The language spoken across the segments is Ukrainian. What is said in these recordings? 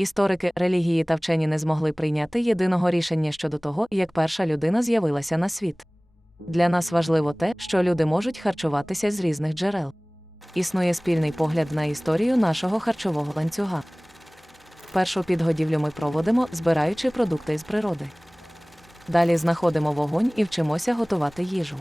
Історики релігії та вчені не змогли прийняти єдиного рішення щодо того, як перша людина з'явилася на світ. Для нас важливо те, що люди можуть харчуватися з різних джерел. Існує спільний погляд на історію нашого харчового ланцюга. Першу підгодівлю ми проводимо, збираючи продукти з природи. Далі знаходимо вогонь і вчимося готувати їжу.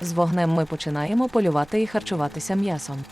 З вогнем ми починаємо полювати і харчуватися м'ясом.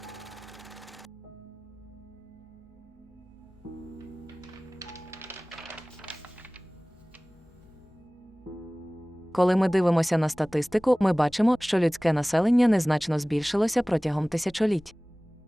Коли ми дивимося на статистику, ми бачимо, що людське населення незначно збільшилося протягом тисячоліть.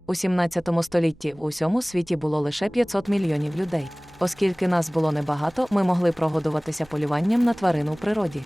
У 17 столітті в усьому світі було лише 500 мільйонів людей. Оскільки нас було небагато, ми могли прогодуватися полюванням на тварин у природі.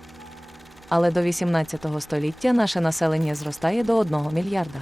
Але до 18 століття наше населення зростає до 1 мільярда.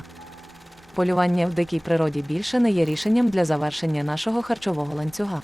Полювання в дикій природі більше не є рішенням для завершення нашого харчового ланцюга.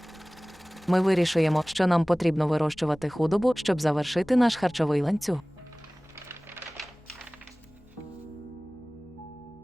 Ми вирішуємо, що нам потрібно вирощувати худобу, щоб завершити наш харчовий ланцюг.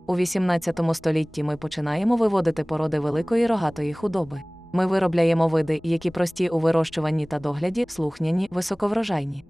У 18 столітті ми починаємо виводити породи великої рогатої худоби. Ми виробляємо види, які прості у вирощуванні та догляді, слухняні, високоврожайні.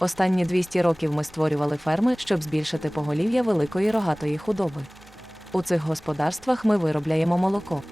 Останні 200 років ми створювали ферми, щоб збільшити поголів'я великої рогатої худоби. У цих господарствах ми виробляємо молоко.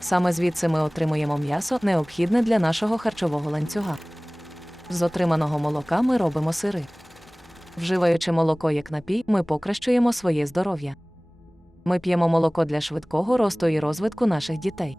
Саме звідси ми отримуємо м'ясо, необхідне для нашого харчового ланцюга. З отриманого молока ми робимо сири. Вживаючи молоко як напій, ми покращуємо своє здоров'я. Ми п'ємо молоко для швидкого росту і розвитку наших дітей.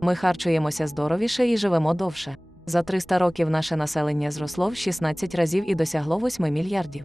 Ми харчуємося здоровіше і живемо довше. За 300 років наше населення зросло в 16 разів і досягло 8 мільярдів.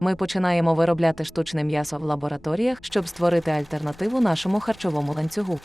Ми починаємо виробляти штучне м'ясо в лабораторіях, щоб створити альтернативу нашому харчовому ланцюгу.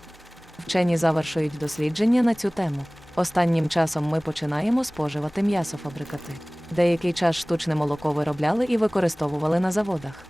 Вчені завершують дослідження на цю тему. Останнім часом ми починаємо споживати м'ясофабрикати. Деякий час штучне молоко виробляли і використовували на заводах.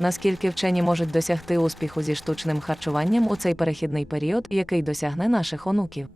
Наскільки вчені можуть досягти успіху зі штучним харчуванням у цей перехідний період, який досягне наших онуків?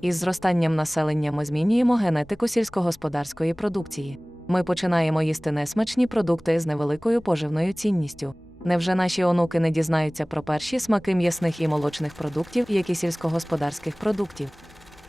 Із зростанням населення ми змінюємо генетику сільськогосподарської продукції. Ми починаємо їсти несмачні продукти з невеликою поживною цінністю. Невже наші онуки не дізнаються про перші смаки м'ясних і молочних продуктів, як і сільськогосподарських продуктів?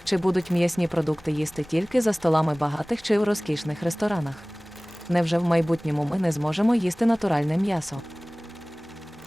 Чи будуть м'ясні продукти їсти тільки за столами багатих чи в розкішних ресторанах? Невже в майбутньому ми не зможемо їсти натуральне м'ясо?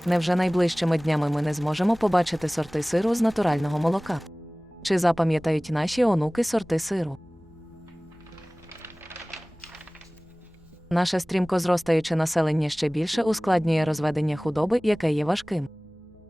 Невже найближчими днями ми не зможемо побачити сорти сиру з натурального молока? Чи запам'ятають наші онуки сорти сиру? Наше стрімко зростаюче населення ще більше ускладнює розведення худоби, яке є важким.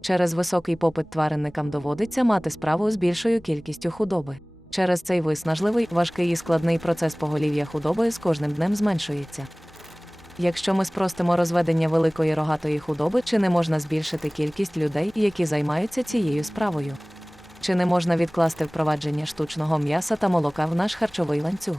Через високий попит тваринникам доводиться мати справу з більшою кількістю худоби. Через цей виснажливий, важкий і складний процес поголів'я худоби з кожним днем зменшується. Якщо ми спростимо розведення великої рогатої худоби, чи не можна збільшити кількість людей, які займаються цією справою? Чи не можна відкласти впровадження штучного м'яса та молока в наш харчовий ланцюг?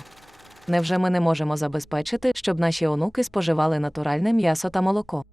Невже ми не можемо забезпечити, щоб наші онуки споживали натуральне м'ясо та молоко?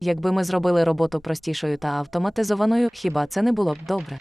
Якби ми зробили роботу простішою та автоматизованою, хіба це не було б добре?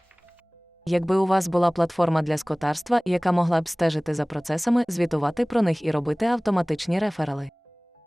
Якби у вас була платформа для скотарства, яка могла б стежити за процесами, звітувати про них і робити автоматичні реферали.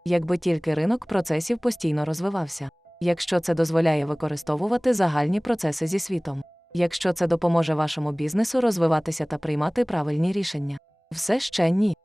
Якби тільки ринок процесів постійно розвивався, якщо це дозволяє використовувати загальні процеси зі світом, якщо це допоможе вашому бізнесу розвиватися та приймати правильні рішення, все ще ні.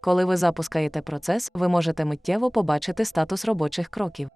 Коли ви запускаєте процес, ви можете миттєво побачити статус робочих кроків.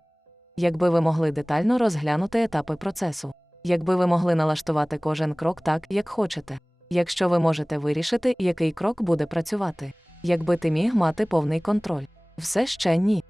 Якби ви могли детально розглянути етапи процесу, якби ви могли налаштувати кожен крок так, як хочете, якщо ви можете вирішити, який крок буде працювати, якби ти міг мати повний контроль, все ще ні.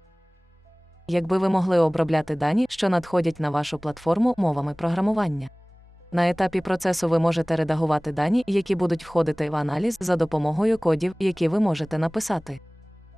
Якби ви могли обробляти дані, що надходять на вашу платформу мовами програмування. На етапі процесу ви можете редагувати дані, які будуть входити в аналіз за допомогою кодів, які ви можете написати.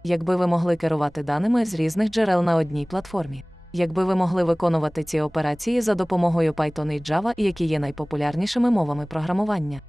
Якби ви могли керувати даними з різних джерел на одній платформі. Якби ви могли виконувати ці операції за допомогою Python і Java, які є найпопулярнішими мовами програмування.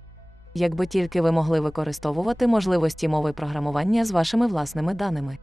Якби тільки ви могли використовувати можливості мови програмування з вашими власними даними.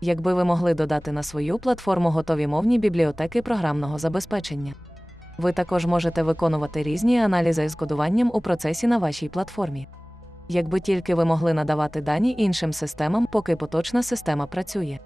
Якби ви могли додати на свою платформу готові мовні бібліотеки програмного забезпечення. Ви також можете виконувати різні аналізи з кодуванням у процесі на вашій платформі. Якби тільки ви могли надавати дані іншим системам, поки поточна система працює.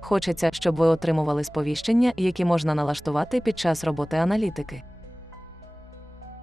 Хочеться, щоб ви отримували сповіщення, які можна налаштувати під час роботи аналітики.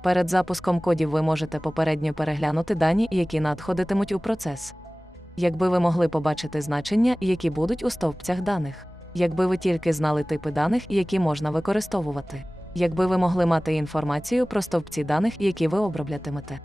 Перед запуском кодів ви можете попередньо переглянути дані, які надходитимуть у процес. Якби ви могли побачити значення, які будуть у стовпцях даних, якби ви тільки знали типи даних, які можна використовувати, якби ви могли мати інформацію про стовпці даних, які ви оброблятимете.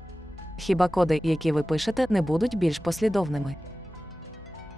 Хіба коди, які ви пишете, не будуть більш послідовними?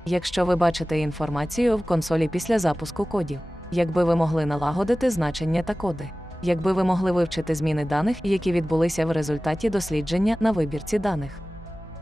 Якщо ви бачите інформацію в консолі після запуску кодів, якби ви могли налагодити значення та коди, якби ви могли вивчити зміни даних, які відбулися в результаті дослідження на вибірці даних,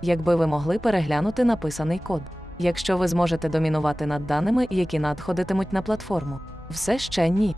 якби ви могли переглянути написаний код, якщо ви зможете домінувати над даними, які надходитимуть на платформу, все ще ні.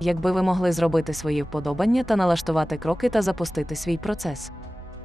Якби ви могли зробити свої вподобання та налаштувати кроки та запустити свій процес.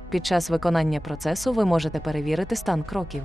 Під час виконання процесу ви можете перевірити стан кроків.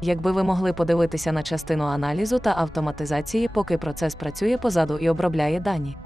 Якби ви могли подивитися на частину аналізу та автоматизації, поки процес працює позаду і обробляє дані.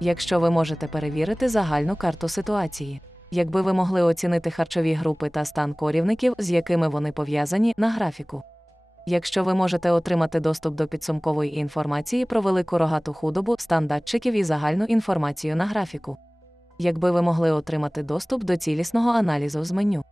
Якщо ви можете перевірити загальну карту ситуації, якби ви могли оцінити харчові групи та стан корівників, з якими вони пов'язані на графіку. Якщо ви можете отримати доступ до підсумкової інформації про велику рогату худобу, стан датчиків і загальну інформацію на графіку. Якби ви могли отримати доступ до цілісного аналізу з меню.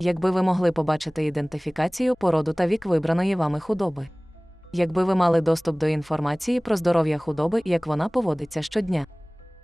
Якби ви могли побачити ідентифікацію породу та вік вибраної вами худоби. Якби ви мали доступ до інформації про здоров'я худоби, як вона поводиться щодня.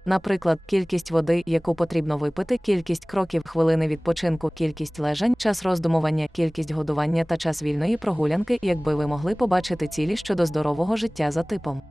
Наприклад, кількість води, яку потрібно випити, кількість кроків, хвилини відпочинку, кількість лежань, час роздумування, кількість годування та час вільної прогулянки, якби ви могли побачити цілі щодо здорового життя за типом.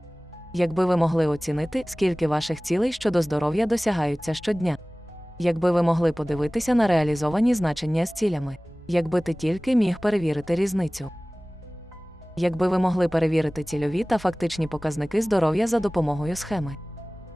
Якби ви могли оцінити, скільки ваших цілей щодо здоров'я досягаються щодня. Якби ви могли подивитися на реалізовані значення з цілями, якби ти тільки міг перевірити різницю. Якби ви могли перевірити цільові та фактичні показники здоров'я за допомогою схеми.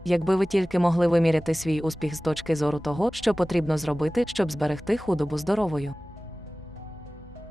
Якби ви тільки могли виміряти свій успіх з точки зору того, що потрібно зробити, щоб зберегти худобу здоровою.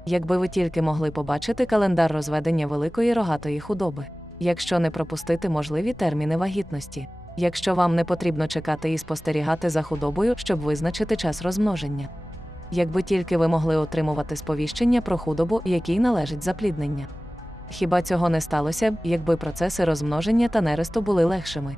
Якби ви тільки могли побачити календар розведення великої рогатої худоби, якщо не пропустити можливі терміни вагітності, якщо вам не потрібно чекати і спостерігати за худобою, щоб визначити час розмноження. Якби тільки ви могли отримувати сповіщення про худобу, якій належить запліднення. Хіба цього не сталося б, якби процеси розмноження та нересту були легшими?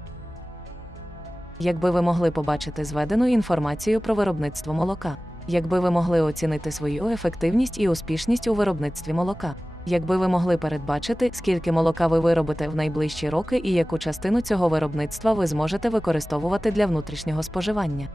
Якби ви могли побачити зведену інформацію про виробництво молока, якби ви могли оцінити свою ефективність і успішність у виробництві молока, якби ви могли передбачити, скільки молока ви виробите в найближчі роки і яку частину цього виробництва ви зможете використовувати для внутрішнього споживання.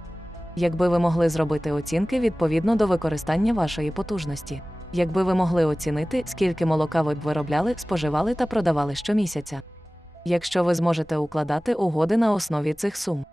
Якби ви могли зробити оцінки відповідно до використання вашої потужності, якби ви могли оцінити, скільки молока ви б виробляли, споживали та продавали щомісяця. Якщо ви зможете укладати угоди на основі цих сум.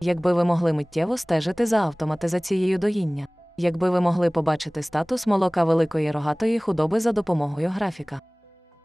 Якби ви могли миттєво стежити за автоматизацією доїння, якби ви могли побачити статус молока великої рогатої худоби за допомогою графіка.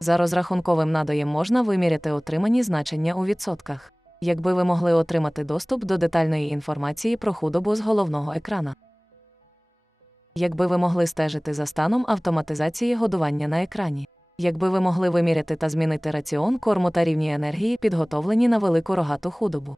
За розрахунковим надоєм можна виміряти отримані значення у відсотках. Якби ви могли отримати доступ до детальної інформації про худобу з головного екрана. Якби ви могли стежити за станом автоматизації годування на екрані. Якби ви могли виміряти та змінити раціон корму та рівні енергії, підготовлені на велику рогату худобу.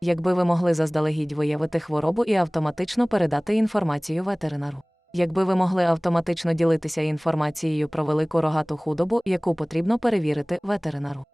Якби ви могли заздалегідь виявити хворобу і автоматично передати інформацію ветеринару. Якби ви могли автоматично ділитися інформацією про велику рогату худобу, яку потрібно перевірити ветеринару.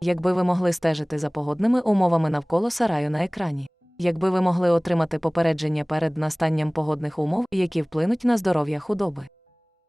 Якби ви могли стежити за погодними умовами навколо сараю на екрані. Якби ви могли отримати попередження перед настанням погодних умов, які вплинуть на здоров'я худоби.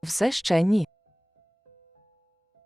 Все ще ні.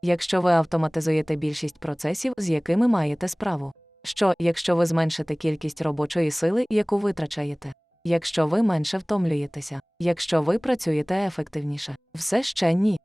Якщо ви автоматизуєте більшість процесів, з якими маєте справу. Що, якщо ви зменшите кількість робочої сили, яку витрачаєте? Якщо ви менше втомлюєтеся, якщо ви працюєте ефективніше, все ще ні.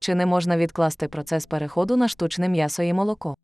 Чи не можна відкласти процес переходу на штучне м'ясо і молоко?